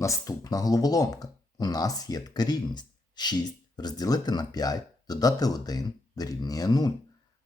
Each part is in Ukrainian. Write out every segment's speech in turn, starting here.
Наступна головоломка. У нас є така рівність. 6 розділити на 5, додати 1 дорівнює 0.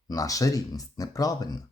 Наша рівність неправильна.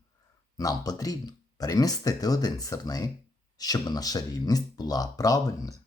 Нам потрібно перемістити один сирник, щоб наша рівність була правильною.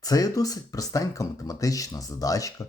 Це є досить простенька математична задачка,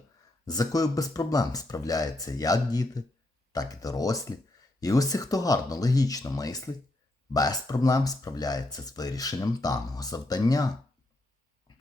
з якою без проблем справляються як діти, так і дорослі. І усі, хто гарно логічно мислить, без проблем справляється з вирішенням даного завдання.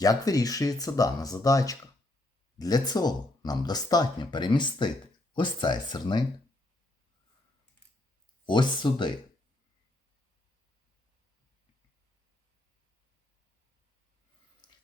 Як вирішується дана задачка? Для цього нам достатньо перемістити ось цей сирник ось сюди.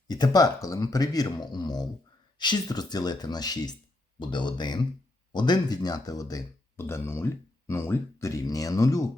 І тепер, коли ми перевіримо умову, 6 розділити на 6 буде 1, 1 відняти 1 буде 0, 0 дорівнює 0.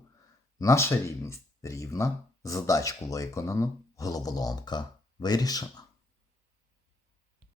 Наша рівність рівна, задачку виконано, головоломка вирішена.